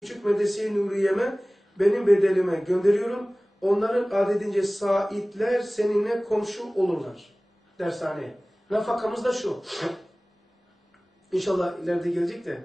küçük medrese-i Nuriye'me benim bedelime gönderiyorum. Onların adedince saitler seninle komşu olurlar. Dershaneye. Nafakamız da şu. İnşallah ileride gelecek de.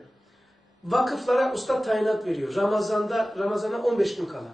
Vakıflara usta tayinat veriyor. Ramazan'da Ramazan'a 15 gün kala.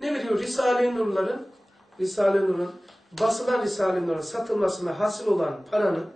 Ne veriyor? Risale-i Nur'ların Risale-i Nur'un basılan Risale-i Nur'un satılmasına hasıl olan paranın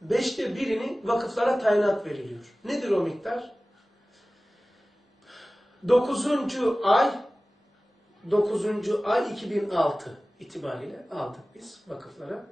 beşte birini vakıflara tayinat veriliyor. Nedir o miktar? Dokuzuncu ay 9. ay 2006 itibariyle aldık biz vakıflara.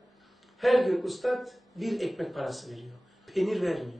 Her gün ustad bir ekmek parası veriyor. Peynir vermiyor.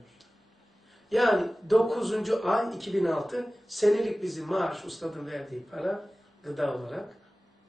Yani 9. ay 2006 senelik bizim maaş ustadın verdiği para gıda olarak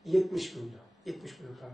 70 milyon. 70 milyon para.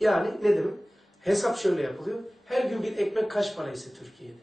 Yani ne demek? Hesap şöyle yapılıyor. Her gün bir ekmek kaç para ise Türkiye'de?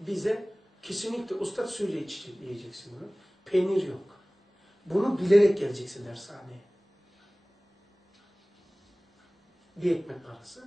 Bize kesinlikle ustad suyla yiyeceksin bunu. Peynir yok. Bunu bilerek geleceksin dershaneye. Bir ekmek parası.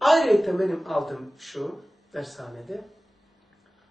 Ayrıca benim aldığım şu dershanede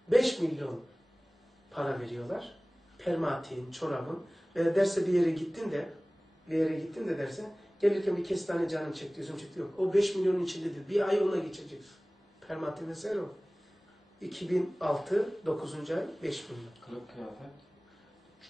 5 milyon para veriyorlar. Permatin, çorabın ve derse bir yere gittin de bir yere gittin de derse gelirken bir kestane canın çekti, yüzüm çekti yok. O 5 milyonun içindedir. Bir ay ona geçeceksin. Permatin vesaire o. 2006 9. ay 5 milyon. Kılık kıyafet.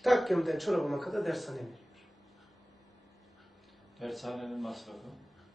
Takkemden çorabıma kadar dershane veriyor. Dershanenin masrafı.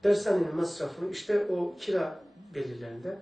Dershanenin masrafını işte o kira belirlerinde.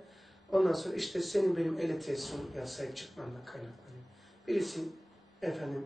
Ondan sonra işte senin benim elektriğe suya sahip çıkmanla kaynaklanıyor. Birisi efendim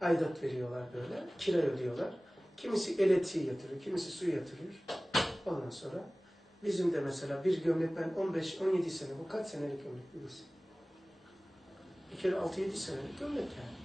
aidat veriyorlar böyle. Kira ödüyorlar. Kimisi elektriği yatırıyor, kimisi suyu yatırıyor. Ondan sonra bizim de mesela bir gömlek ben 15-17 sene, bu kaç senelik gömlek bilirsin? Bir kere 6-7 senelik gömlek yani.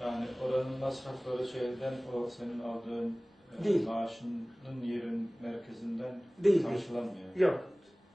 Yani oranın masrafları şeyden o senin aldığın e, Değil. maaşının yerin merkezinden Değil karşılanmıyor. Yok.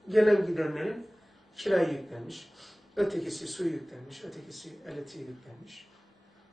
Gelen gidenlerin kirayı yüklenmiş. Ötekisi su yüklenmiş. Ötekisi elektriği yüklenmiş.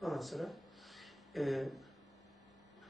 Ondan sonra e,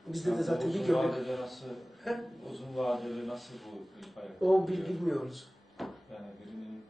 bizde de zaten bir uzun gömlek. vadede nasıl, He? uzun vadeli nasıl bu ayakta O duruyor? bilmiyoruz. Yani birinin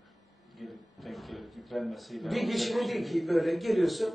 gelip denk gelip yüklenmesiyle. Bir kişinin değil ki böyle geliyorsun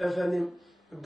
efendim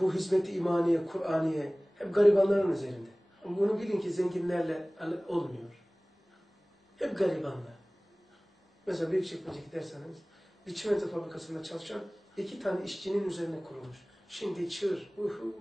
bu hizmet-i imaniye, Kur'aniye hep garibanların üzerinde. Ama bunu bilin ki zenginlerle olmuyor. Hep garibanlar. Mesela Büyükçekmece'deki dershanemiz bir çimento fabrikasında çalışan iki tane işçinin üzerine kurulmuş. Şimdi çığır. uhu.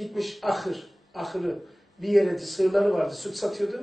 Gitmiş ahır. Ahırı bir yere de sığırları vardı. Süt satıyordu.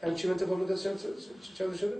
Hem çimento fabrikasında çalışıyordu.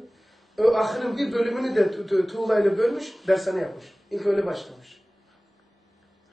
O ahırın bir bölümünü de tu- tu- tuğlayla bölmüş, dershane yapmış. İlk öyle başlamış.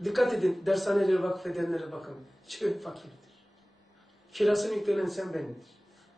Dikkat edin, dershanelere vakfedenlere bakın. Hiçbir fakirdir. Kirasını yüklenen sen benimdir.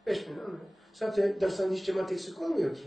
Beş milyon mu? Zaten dershanede hiç cemaat eksik olmuyor ki.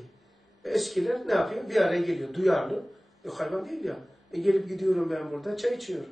E, Eskiler ne yapıyor? Bir araya geliyor. Duyarlı. Yok hayvan değil ya. E, gelip gidiyorum ben burada, çay içiyorum.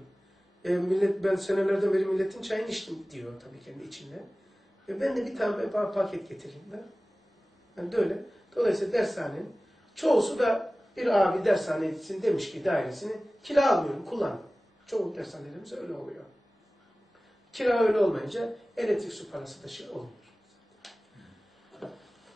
E, millet, ben senelerden beri milletin çayını içtim diyor tabii kendi içinde. E, ben de bir tane pa- paket getireyim de. Yani de öyle. Dolayısıyla dershanenin çoğusu da bir abi dershanesin demiş ki dairesini kira almıyorum, kullan. Çoğu dershanelerimiz öyle oluyor. Kira öyle olmayınca elektrik su parası da şey olmuyor.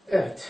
Evet.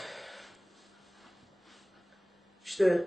İşte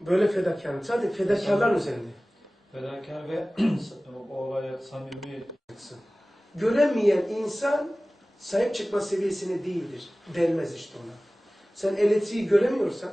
böyle fedakarlık. Zaten fedakarlar üzerinde. Fedakar ve o olaya samimi Göremeyen insan sahip çıkma seviyesine değildir. Denmez işte ona. Sen elektriği göremiyorsan,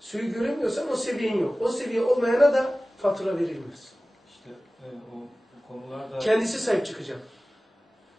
suyu göremiyorsan o seviyen yok. O seviye olmayana da fatura verilmez. işte e, o, o konularda Kendisi sahip çıkacak.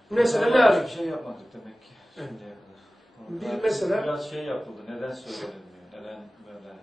Mesela ne arıyor? Bir şey yapmadık demek ki Evet. şimdiye kadar. Bir mesela- biraz şey yapıldı. Neden söylenmiyor? Neden böyle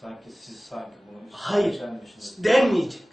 sanki siz sanki bunu Hayır. Denmeyecek.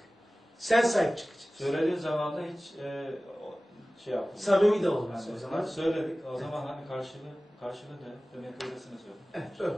Sen sahip çıkacaksın. Söylediği zaman da hiç e, şey yapıldı. Samimi de olmaz Yani o zaman. Söyledik. O zaman hani karşılığı karşılığı ne? Demek öylesine söyledik. Evet, öyle.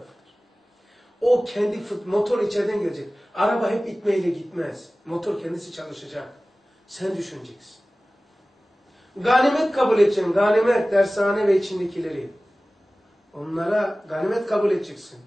O kendi fıt, motor içeriden gelecek. Araba hep itmeyle gitmez. Motor kendisi çalışacak. Sen düşüneceksin. Ganimet kabul edeceksin. Ganimet, dershane ve içindekileri. Onlara ganimet kabul edeceksin.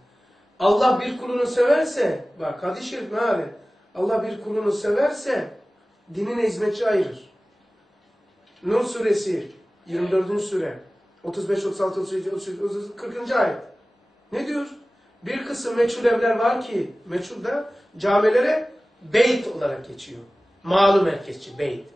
Allah bir kulunu severse, bak hadis-i şerif meali. Allah bir kulunu severse dinine hizmetçi ayırır. Nun suresi 24. sure 35, 36, 37, 38, 40. ayet. Ne diyor? Bir kısım meçhul evler var ki meçhul da camilere beyt olarak geçiyor. Malı merkezci beyt.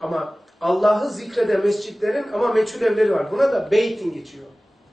Ama Allah'ı zikrede mescitlerin ama meçhul evleri var. Buna da beytin geçiyor.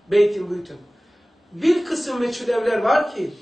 Beytin buyutun. Bir kısım meçhul evler var ki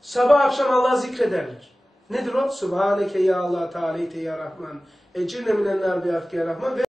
sabah akşam Allah'ı zikrederler. Nedir o? Subhaneke ya Allah, Teala'yte ya Rahman, ecirne minenler bi'afke ya Rahman ve